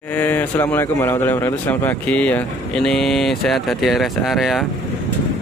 Eh, Assalamualaikum warahmatullahi wabarakatuh. Selamat pagi ya. Ini saya ada di rest area.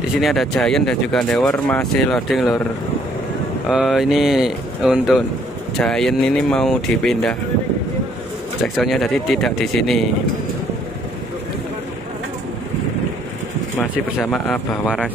Di sini ada Giant dan juga Dewer masih loading lor. Eh, ini untuk Giant ini mau dipindah. Jacksonnya jadi tidak di sini. Masih bersama Abah Waras.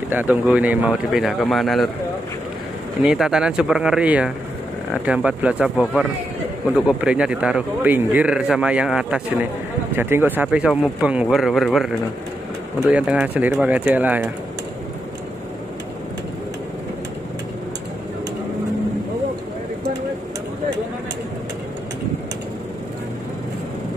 Kita tunggu ini mau dipindah ke mana lor. Ini tatanan super ngeri ya. Ada 14 subwoofer untuk kobrenya ditaruh pinggir sama yang atas ini. Jadi kok sapi bisa mubeng wer wer wer untuk yang tengah sendiri pakai cela ya.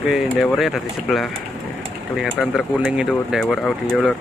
Oke dewernya ada di sebelah. Kelihatan terkuning itu dewer audio lor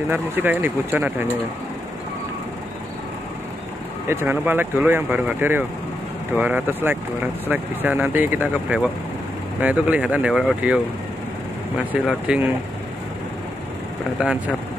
sinar musik kayaknya di pujon adanya ya. Eh jangan lupa like dulu yang baru hadir yo. 200 like 200 like bisa nanti kita ke brewok nah itu kelihatan dewa audio. Masih loading perataan sub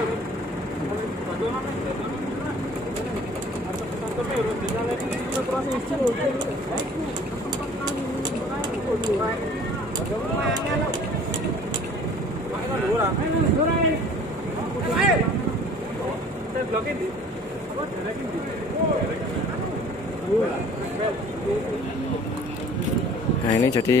Nah ini jadi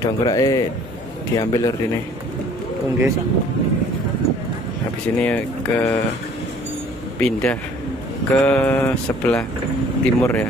dongkraknya diambil dari ini. Oke. Habis ini ke pindah ke sebelah timur ya.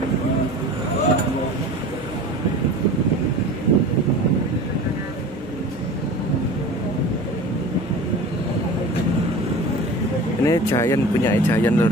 Ini Giant punya Giant lur.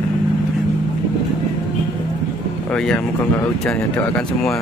Oh iya, moga nggak hujan ya. Doakan semua,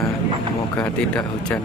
moga tidak hujan.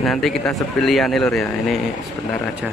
Nanti kita sepilihan lur ya. Ini sebentar aja.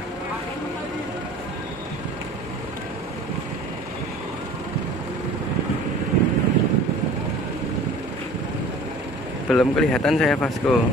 Belum kelihatan saya Vasco.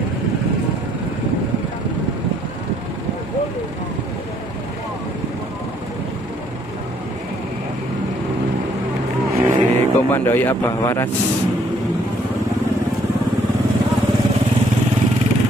dikomandoi Abah Waras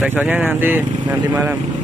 Teksonnya nanti nanti malam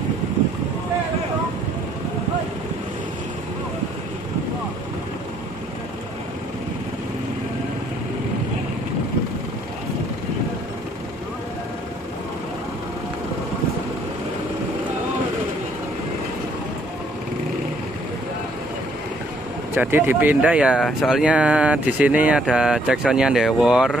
jadi dipindah ya soalnya di sini ada Jacksonnya Dewar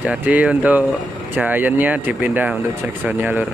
jadi untuk Giantnya dipindah untuk Jacksonnya lur.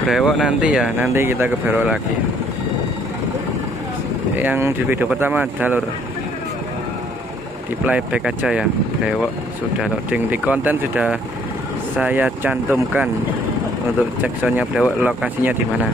Brewok nanti ya nanti kita ke brewok lagi. Yang di video pertama ada lur di playback aja ya. Brewok sudah loading di konten sudah saya cantumkan untuk Jacksonnya brewok lokasinya di mana.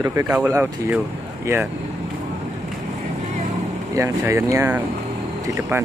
Truk kawul audio ya yang giantnya di depan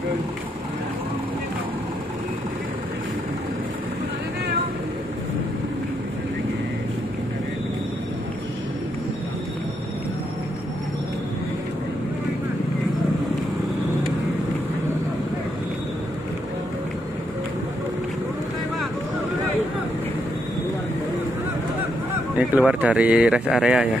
ini keluar dari rest area ya.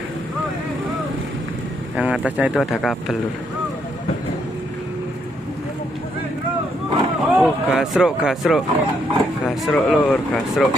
Yang atasnya itu ada kabel. Lur oh gasruk gasruk. Gasruk lur gasruk.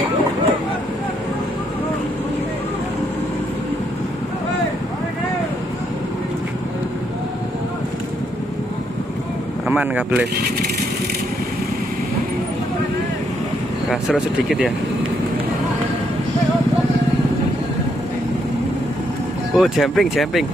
Aman kabelnya. Gasruk sedikit ya. Oh jumping jumping.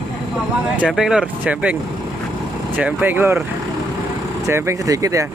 Jumping lor jumping. Jumping lor jumping sedikit ya.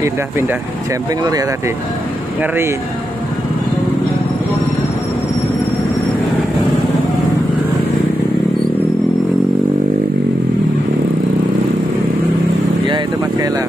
Pindah-pindah jumping lur ya tadi ngeri ya itu Mas Kela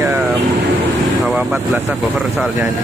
ya 14 subwoofer soalnya ini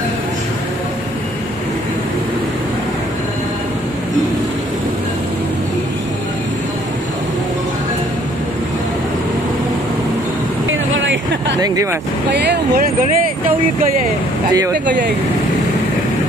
Neng di Mas. Kayaknya boleh gone cawi kaya. Ciut. Kaya kaya.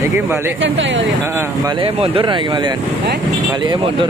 Iki balik. Heeh, baliknya mundur nah iki malian. Eh? Baliknya mundur.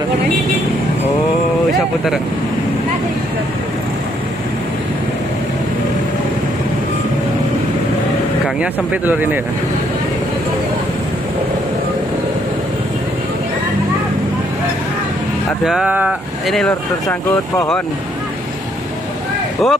Oh, bisa puter. Gangnya sempit lur ini ya. Ada ini lur tersangkut pohon. Up.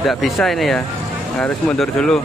Tidak bisa ini ya. Harus mundur dulu.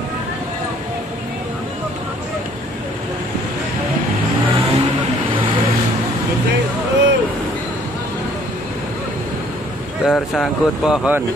Tersangkut pohon.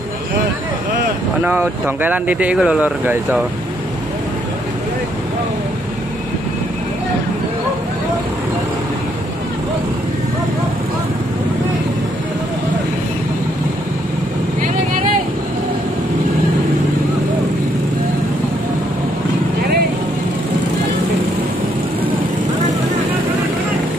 Ono dongkelan titik iku lho lur, iso.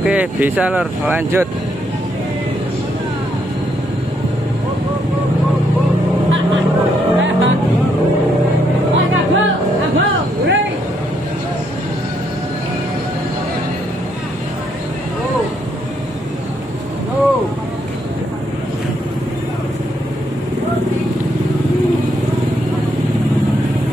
Oke, bisa lur, lanjut.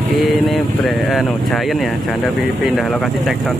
Ini bre, anu, Giant ya, janda pi- pindah lokasi Jackson.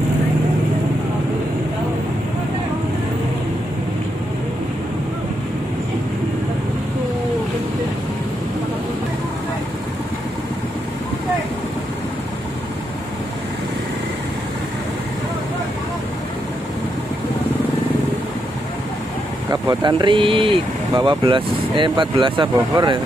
Kabupaten Rik bawa belas eh 14 subwoofer ya.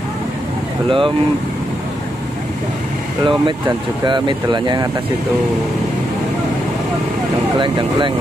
Belum low mid dan juga middle-nya yang atas itu. Dengkleng dengkleng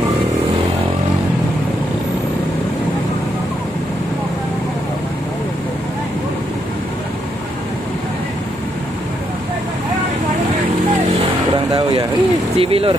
kurang tahu ya. Ih, ciwi lur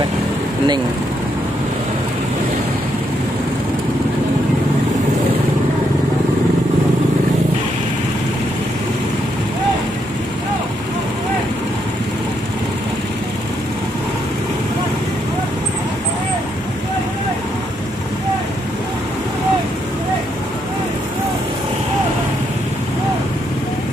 Weh,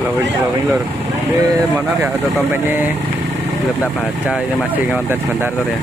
flowing lur. Ini mohon maaf ya untuk komennya belum tak baca ini masih ngonten sebentar lur ya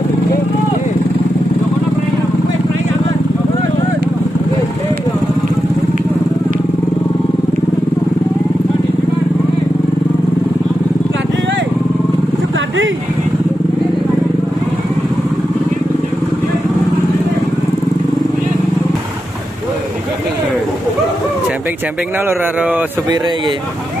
jemping-jemping nol ora ro supire iki.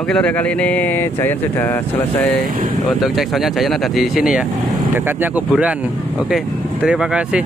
Oke lor ya kali ini Jayan sudah selesai. Untuk cek soalnya Jayan ada di sini ya. Dekatnya kuburan. Oke terima kasih